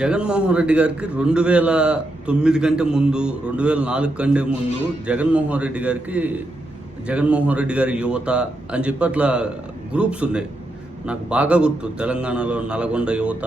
జగన్మోహన్ రెడ్డి గారికి రెండు వేల తొమ్మిది కంటే ముందు రెండు వేల నాలుగు కంటే ముందు జగన్మోహన్ రెడ్డి గారికి జగన్మోహన్ రెడ్డి గారి యువత అని చెప్పి అట్లా గ్రూప్స్ ఉన్నాయి. నాకు బాగా గుర్తు తెలంగాణలో నల్గొండ యువత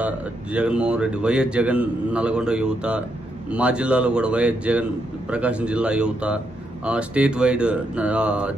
జగన్మోహన్ రెడ్డి వైఎస్ జగన్ నల్గొండ యువత మా జిల్లాలో కూడా వైఎస్ జగన్ ప్రకాశం జిల్లా యువత స్టేట్ వైడ్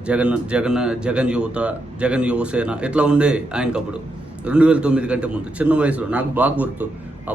జగన్ జగన్ జగన్ యువత జగన్ యువసేన ఇట్లా ఉండే ఆయనకి అప్పుడు రెండు వేల తొమ్మిది కంటే ముందు చిన్న వయసులో నాకు బాగా గుర్తు.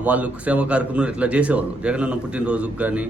వాళ్ళు సేవా కార్యక్రమాలు ఇట్లా చేసేవాళ్ళు. జగనన్న పుట్టినరోజుకి కానీ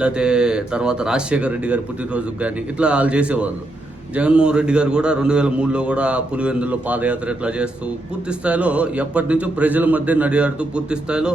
లేకపోతే తర్వాత రాజశేఖర్ రెడ్డి గారి పుట్టినరోజుకి కానీ ఇట్లా వాళ్ళు చేసేవాళ్ళు. జగన్మోహన్ రెడ్డి గారు కూడా రెండు వేల మూడులో కూడా పులివెందుల్లో పాదయాత్ర ఇట్లా చేస్తూ పూర్తి స్థాయిలో ఎప్పటి నుంచో ప్రజల మధ్య నడియాడుతూ పూర్తి స్థాయిలో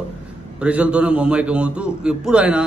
ప్రజలతోనే మమైకం అవుతూ ఎప్పుడు ఆయన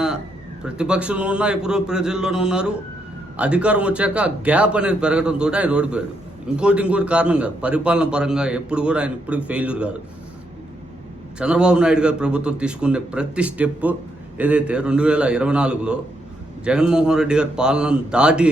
ప్రతిపక్షంలో ఉన్నా ఎప్పుడు ప్రజల్లోనే ఉన్నారు. అధికారం వచ్చాక గ్యాప్ అనేది పెరగడంతో ఆయన ఓడిపోయాడు. ఇంకోటి ఇంకోటి కారణం కాదు. పరిపాలన పరంగా ఎప్పుడు కూడా ఆయన ఇప్పుడు ఫెయిల్యూర్ కాదు. చంద్రబాబు నాయుడు గారు ప్రభుత్వం తీసుకునే ప్రతి స్టెప్ ఏదైతే రెండు వేల ఇరవై నాలుగులో జగన్మోహన్ రెడ్డి గారి పాలన దాటి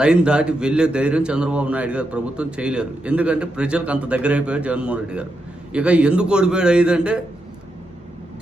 లైన్ దాటి వెళ్ళే ధైర్యం చంద్రబాబు నాయుడు గారి ప్రభుత్వం చేయలేరు ఎందుకంటే ప్రజలకు అంత దగ్గర అయిపోయారు జగన్మోహన్ రెడ్డి గారు. ఇక ఎందుకు ఓడిపోయాడు అయ్యిందంటే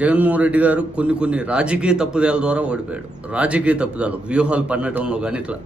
జగన్మోహన్ రెడ్డి గారు కొన్ని కొన్ని రాజకీయ తప్పుదాల ద్వారా ఓడిపోయాడు. రాజకీయ తప్పుదాలు వ్యూహాలు పన్నటంలో కానీ ఇట్లా.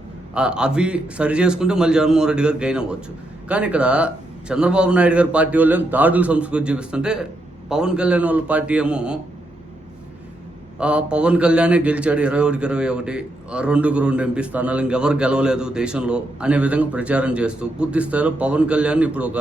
అవి సరి చేసుకుంటే మళ్ళీ జగన్మోహన్ రెడ్డి గారు గెయిన్ అవ్వచ్చు. కానీ ఇక్కడ చంద్రబాబు నాయుడు గారి పార్టీ వాళ్ళు దాడులు సంస్కృతి చూపిస్తుంటే పవన్ కళ్యాణ్ వాళ్ళ పార్టీ ఏమో పవన్ కళ్యాణే గెలిచాడు ఇరవై ఒకటికి ఇరవై ఒకటి. రెండుకు రెండు ఎంపీ స్థానాలు ఇంకెవరు గెలవలేదు దేశంలో అనే విధంగా ప్రచారం చేస్తూ పూర్తి స్థాయిలో పవన్ కళ్యాణ్ ఇప్పుడు ఒక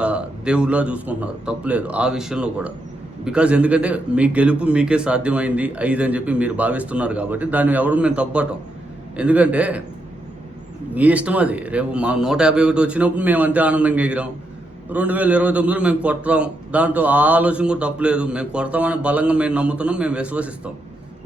దేవుళ్ళ చూసుకుంటున్నారు. తప్పులేదు ఆ విషయంలో కూడా. బికాజ్ ఎందుకంటే మీ గెలుపు మీకే సాధ్యమైంది ఐదు అని చెప్పి మీరు భావిస్తున్నారు కాబట్టి దాన్ని ఎవరు మేము తప్పటం. ఎందుకంటే మీ ఇష్టం అది. రేపు మా నూట యాభై ఒకటి వచ్చినప్పుడు మేము అంతే ఆనందంగా ఎగిరాం. రెండు వేల ఇరవై తొమ్మిదిలో మేము కొడతాం దాంట్లో ఆ ఆలోచన కూడా తప్పలేదు మేము కొడతామని బలంగా మేము నమ్ముతున్నాం మేము విశ్వసిస్తాం.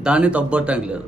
దాన్ని తప్పట్టడానికి లేదు.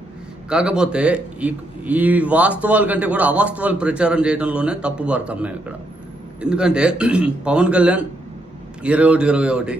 కాకపోతే ఈ ఈ వాస్తవాల కంటే కూడా అవాస్తవాలు ప్రచారం చేయడంలోనే తప్పు పడతాం మేము ఇక్కడ. ఎందుకంటే పవన్ కళ్యాణ్ ఇరవై ఒకటి ఇరవై ఒకటి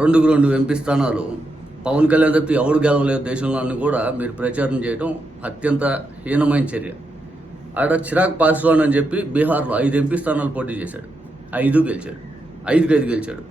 రెండుకు రెండు ఎంపీ స్థానాలు. పవన్ కళ్యాణ్ తప్పి ఎవరు గెలవలేదు దేశంలో అని కూడా మీరు ప్రచారం చేయడం అత్యంత హీనమైన చర్య. ఆడ చిరాగ్ పాస్వాన్ అని చెప్పి బీహార్లో ఐదు ఎంపీ స్థానాలు పోటీ చేశాడు. ఐదు గెలిచాడు. ఐదుకి ఐదు గెలిచాడు.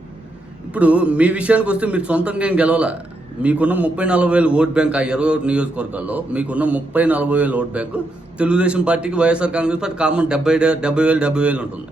ఇప్పుడు మీ విషయానికి వస్తే మీరు సొంతంగా ఏం గెలవాలా? మీకున్న ముప్పై నలభై వేలు ఓట్ బ్యాంక్ ఆ ఇరవై ఒకటి నియోజకవర్గాల్లో మీకున్న ముప్పై నలభై వేలు ఓట్ బ్యాంక్ తెలుగుదేశం పార్టీకి వైఎస్ఆర్ కాంగ్రెస్ పార్టీ కామన్ డెబ్బై డెబ్బై వేలు డెబ్బై వేలు ఉంటుంది.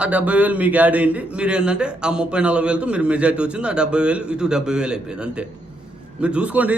ఆ డెబ్బై వేలు మీకు యాడ్ అయింది. మీరు ఏంటంటే ఆ ముప్పై నలభై వేలతో మీరు మెజార్టీ వచ్చింది. ఆ డెబ్బై వేలు ఇటు డెబ్బై వేలు అయిపోయింది. అంతే. మీరు చూసుకోండి.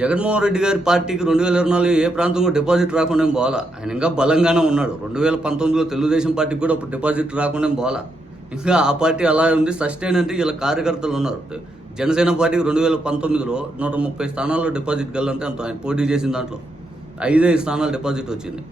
జగన్మోహన్ రెడ్డి గారి పార్టీకి రెండు వేల ఇరవై నాలుగు ఏ ప్రాంతంలో డిపాజిట్ రాకుండా ఏం పోవాలా? ఆయన ఇంకా బలంగానే ఉన్నాడు. రెండు వేల పంతొమ్మిదిలో తెలుగుదేశం పార్టీకి కూడా అప్పుడు డిపాజిట్ రాకుండా ఏం పోవాలా? ఇంకా ఆ పార్టీ అలా ఉంది సస్టైన్ అంటే ఇలా కార్యకర్తలు ఉన్నారు. జనసేన పార్టీకి రెండు వేల పంతొమ్మిదిలో నూట ముప్పై స్థానాల్లో డిపాజిట్ గెలంటే అంత ఆయన పోటీ చేసిన దాంట్లో. ఐదైదు స్థానాలు డిపాజిట్ వచ్చింది.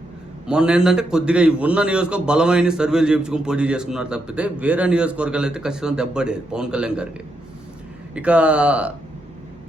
మొన్న ఏంటంటే కొద్దిగా ఈ ఉన్న నియోజకవర్గం బలమైన సర్వేలు చేయించుకుని పోటీ చేసుకున్నారు తప్పితే వేరే నియోజకవర్గాలు అయితే ఖచ్చితంగా దెబ్బడేది పవన్ కళ్యాణ్ గారికి. ఇక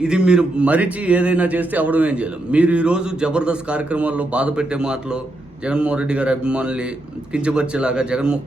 ఇది మీరు మరిచి ఏదైనా చేస్తే అవడం ఏం చేయలేం. మీరు ఈరోజు జబర్దస్త్ కార్యక్రమాల్లో బాధ పెట్టే మాటలు జగన్మోహన్ రెడ్డి గారి అభిమానుల్ని కించపరిచేలాగా జగన్మో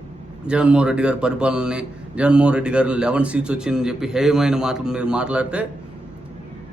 జగన్మోహన్ రెడ్డి గారి పరిపాలనని జగన్మోహన్ రెడ్డి గారిని లెవెన్ సీట్స్ వచ్చిందని చెప్పి హేయమైన మాటలు మీరు మాట్లాడితే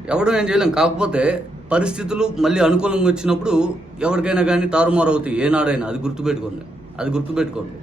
ఎవడం ఏం చేయలేం. కాకపోతే పరిస్థితులు మళ్ళీ అనుకూలంగా వచ్చినప్పుడు ఎవరికైనా కానీ తారుమారు అవుతాయి. ఏనాడైనా అది గుర్తుపెట్టుకోండి. అది గుర్తుపెట్టుకోండి.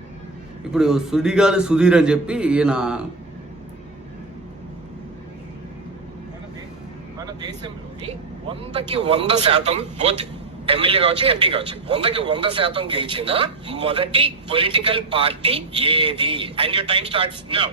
ఇప్పుడు సుడిగాలి సుధీర్ అని చెప్పి ఈయన మన దే- మన దేశంలోని వందకి వంద శాతం బోత్ ఎమ్మెల్యే కావచ్చు ఎంపీ కావచ్చు. వందకి వంద శాతం గెలిచిన మొదటి పొలిటికల్ పార్టీ ఏది? And your time starts now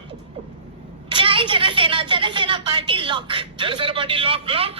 జై Janasena Janasena party lock Janasena party lock lock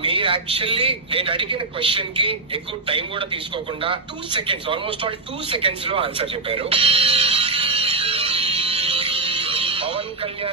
మీరు యాక్చువల్లీ నేను అడిగిన క్వశ్చన్కి ఎక్కువ టైం కూడా తీసుకోకుండా two seconds almost all two సెకండ్స్లో ఆన్సర్ చెప్పారు.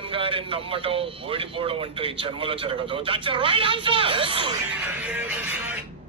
జగన్ గారిని నమ్మటం ఓడిపోవడం అంటూ ఈ జన్మలో జరగదు. దట్స్ రైట్ ఆన్సర్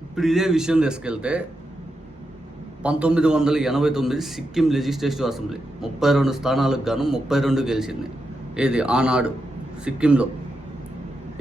ఇప్పుడు ఇదే విషయం తీసుకెళ్తే పంతొమ్మిది వందల ఎనభై తొమ్మిది సిక్కిం లెజిస్లేటివ్ అసెంబ్లీ ముప్పై రెండు స్థానాలకు గాను ముప్పై రెండు గెలిచింది. ఏది? ఆనాడు సిక్కింలో.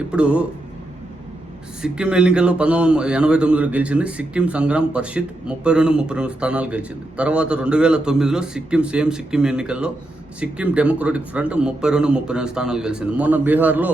ఇప్పుడు సిక్కిం ఎన్నికల్లో పంతొమ్మిది ఎనభై తొమ్మిదిలో గెలిచింది సిక్కిం సంగ్రామ్ పరిషత్ ముప్పై రెండు ముప్పై రెండు స్థానాలు గెలిచింది. తర్వాత రెండు వేల తొమ్మిదిలో సిక్కిం సేమ్ సిక్కిం ఎన్నికల్లో సిక్కిం డెమోక్రటిక్ ఫ్రంట్ ముప్పై రెండు ముప్పై రెండు స్థానాలు గెలిచింది. మొన్న బీహార్లో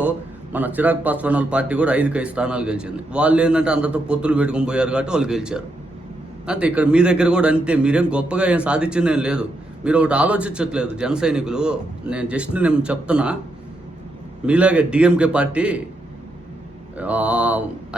మన చిరాగ్ పాస్వాన్ వాళ్ళ పార్టీ కూడా ఐదుకి ఐదు స్థానాలు గెలిచింది. వాళ్ళు ఏంటంటే అందరితో పొత్తులు పెట్టుకుని పోయారు కాబట్టి వాళ్ళు గెలిచారు. అంతే ఇక్కడ మీ దగ్గర కూడా అంతే మీరేం గొప్పగా ఏం సాధించిందేం లేదు. మీరు ఒకటి ఆలోచించట్లేదు జన సైనికులు. నేను జస్ట్ నేను చెప్తున్నా మీలాగే డిఎంకే పార్టీ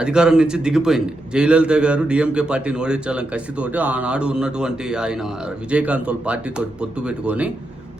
అధికారం నుంచి దిగిపోయింది. జయలలిత గారు డిఎంకే పార్టీని ఓడించాలని కసితోటి ఆనాడు ఉన్నటువంటి ఆయన విజయకాంత్ వాళ్ళ పార్టీతో పొత్తు పెట్టుకొని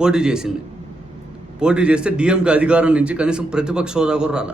పోటీ చేసింది. పోటీ చేస్తే డిఎంకే అధికారం నుంచి కనీసం ప్రతిపక్ష హోదా కూడా రాల.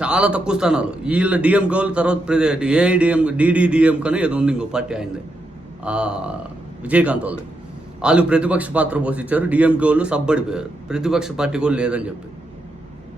చాలా తక్కువ స్థానాలు. వీళ్ళ డిఎంకే వాళ్ళు తర్వాత ఏఐడిఎం డిడిడిఎం కని ఏదో ఉంది ఇంకో పార్టీ అయింది విజయకాంత్ వాళ్ళది. వాళ్ళు ప్రతిపక్ష పాత్ర పోషించారు డిఎంకే వాళ్ళు సబ్బడిపోయారు. ప్రతిపక్ష పార్టీ కూడా లేదని చెప్పి.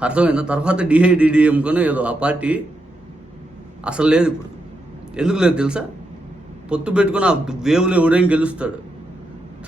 అర్థమైందా? తర్వాత డిఐడిడిఎంకనో ఏదో ఆ పార్టీ అసలు లేదు ఇప్పుడు. ఎందుకు లేదు తెలుసా? పొత్తు పెట్టుకుని ఆ వేవులో ఎవడేం గెలుస్తాడు.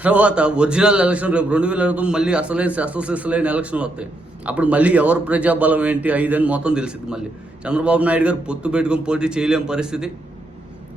తర్వాత ఒరిజినల్ ఎలక్షన్ రేపు రెండు వేల ఇరవై మళ్ళీ అసలైన అసోసియేషన్ ఎలక్షన్లు వస్తాయి. అప్పుడు మళ్ళీ ఎవరు ప్రజాబలం ఏంటి ఐదని మొత్తం తెలిసింది మళ్ళీ. చంద్రబాబు నాయుడు గారు పొత్తు పెట్టుకుని పోటీ చేయలేని పరిస్థితి.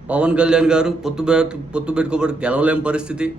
పవన్ కళ్యాణ్ గారు పొత్తు పెట్టు పొత్తు పెట్టుకోబడి గెలవలేని పరిస్థితి.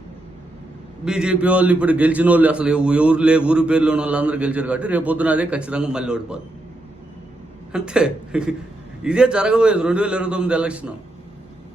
బీజేపీ వాళ్ళు ఇప్పుడు గెలిచిన వాళ్ళు అసలు ఎవరు లే ఊరు పేర్లు ఉన్న వాళ్ళందరూ గెలిచారు కాబట్టి రేపు పొద్దున అదే ఖచ్చితంగా మళ్ళీ ఓడిపోదు అంతే. ఇదే జరగబోయేది రెండు వేల ఇరవై తొమ్మిది ఎలక్షన్.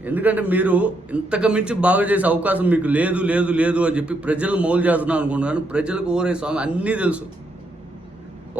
ఎందుకంటే మీరు ఇంతకు మించి బాగా చేసే అవకాశం మీకు లేదు లేదు లేదు అని చెప్పి ప్రజలు మౌలు చేస్తున్నాను అనుకుంటున్నాను ప్రజలకు ఊరే స్వామి అన్నీ తెలుసు.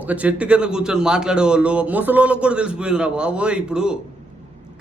ఒక చెట్టు కింద కూర్చొని మాట్లాడేవాళ్ళు వాళ్ళు ముసలోళ్ళకి కూడా తెలిసిపోయింది రా బాబోయ్ ఇప్పుడు.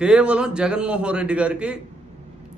కేవలం జగన్మోహన్ రెడ్డి గారికి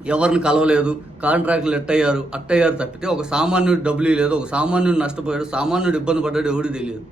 ఎవరిని కలవలేదు కాంట్రాక్టులు ఎట్టయ్యారు అట్టయ్యారు తప్పితే ఒక సామాన్యుడు డబ్బులు లేదు ఒక సామాన్యుడు నష్టపోయాడు సామాన్యుడు ఇబ్బంది పడ్డాడు ఎవడు తెలియదు.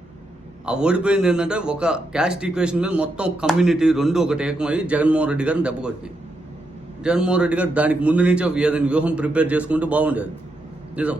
ఆ ఓడిపోయింది ఏంటంటే ఒక క్యాస్ట్ ఈక్వేషన్ మీద మొత్తం కమ్యూనిటీ రెండు ఒకటి ఏకమై జగన్మోహన్ రెడ్డి గారిని దెబ్బకొట్టింది జగన్మోహన్ రెడ్డి గారు దానికి ముందు నుంచి ఒక ఏదైనా వ్యూహం ప్రిపేర్ చేసుకుంటూ బాగుండేది. నిజం.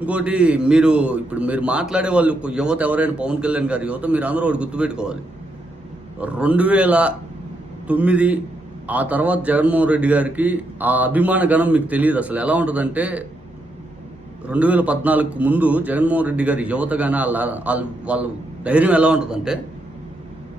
ఇంకోటి మీరు ఇప్పుడు మీరు మాట్లాడే వాళ్ళు యువత ఎవరైనా పవన్ కళ్యాణ్ గారి యువత మీరు అందరూ ఒకటి గుర్తుపెట్టుకోవాలి. రెండు వేల తొమ్మిది ఆ తర్వాత జగన్మోహన్ రెడ్డి గారికి ఆ అభిమాన గణం మీకు తెలియదు. అసలు ఎలా ఉంటుందంటే రెండు వేల పద్నాలుగుకు ముందు జగన్మోహన్ రెడ్డి గారి యువత కానీ వాళ్ళ వాళ్ళ వాళ్ళ ధైర్యం ఎలా ఉంటుందంటే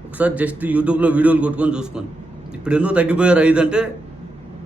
ఒకసారి జస్ట్ యూట్యూబ్లో వీడియోలు కొట్టుకొని చూసుకొని ఇప్పుడు ఎందుకు తగ్గిపోయారు ఐదు అంటే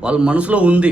వాళ్ళ మనసులో ఉంది.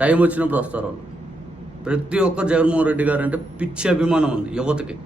టైం వచ్చినప్పుడు వస్తారు వాళ్ళు. ప్రతి ఒక్కరు జగన్మోహన్ రెడ్డి గారు అంటే పిచ్చి అభిమానం ఉంది యువతకి.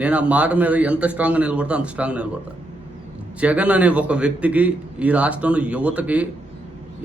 నేను ఆ మాట మీద ఎంత స్ట్రాంగ్గా నిలబడతా అంత స్ట్రాంగ్గా నిలబడతాను జగన్ అనే ఒక వ్యక్తికి ఈ రాష్ట్రంలో యువతకి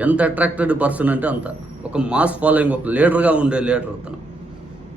ఎంత అట్రాక్టెడ్ పర్సన్ అంటే అంత. ఒక మాస్ ఫాలోయింగ్ ఒక లీడర్గా ఉండే లీడర్ అతను.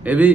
మేబీ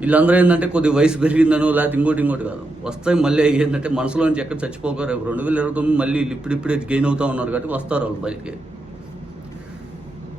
వీళ్ళందరూ ఏంటంటే కొద్ది వయసు పెరిగిందనో లేకపోతే ఇంకోటి ఇంకోటి కాదు. వస్తాయి మళ్ళీ ఏంటంటే మనసులో నుంచి ఎక్కడ చచ్చిపోక రేపు రెండు వేల ఇరవై తొమ్మిది మళ్ళీ ఇప్పుడు ఇప్పుడిప్పుడే గెయిన్ అవుతా ఉన్నారు కాబట్టి వస్తారు వాళ్ళు బయటికి.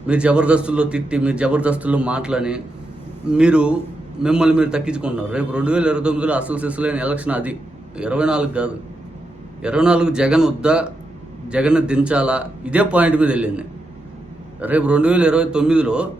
మీరు జబర్దస్తుల్లో తిట్టి మీరు జబర్దస్తుల్లో మాటలని మీరు మిమ్మల్ని మీరు తగ్గించుకున్నారు రేపు రెండు వేల ఇరవై తొమ్మిదిలో అసలు సిసలైన ఎలక్షన్ అది. ఇరవై నాలుగు కాదు. ఇరవై నాలుగు జగన్ వద్దా జగన్ దించాలా? ఇదే పాయింట్ మీద వెళ్ళింది. రేపు రెండు వేల ఇరవై తొమ్మిదిలో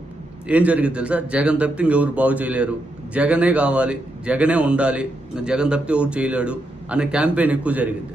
ఏం జరిగింది తెలుసా? జగన్ తప్పితే ఇంకెవరు బాగు చేయలేరు. జగనే కావాలి జగనే ఉండాలి. జగన్ తప్పితే ఎవరు చేయలేడు అనే క్యాంపెయిన్ ఎక్కువ జరిగింది.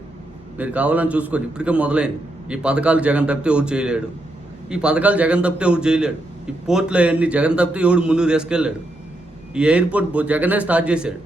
మీరు కావాలని చూసుకోండి. ఇప్పటికే మొదలైంది. ఈ పథకాలు జగన్ తప్పితే ఎవరు చేయలేడు. ఈ పథకాలు జగన్ తప్పితే ఎవరు చేయలేడు. ఈ పోర్ట్లు అవన్నీ జగన్ తప్పితే ఎవడు ముందుకు తీసుకెళ్ళాడు ఈ ఎయిర్పోర్ట్ జగనే స్టార్ట్ చేశాడు.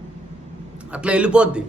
అట్లా వెళ్ళిపోద్ది.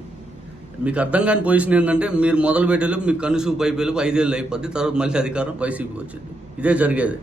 మీకు అర్థం కాని పొజిషన్ ఏంటంటే మీరు మొదలు పెట్టేలోపు మీకు కనుసూపు అయిపోయేలోపు ఐదేళ్ళు అయిపోద్ది తర్వాత మళ్ళీ అధికారం వైసీపీ వచ్చింది. ఇదే జరిగేది.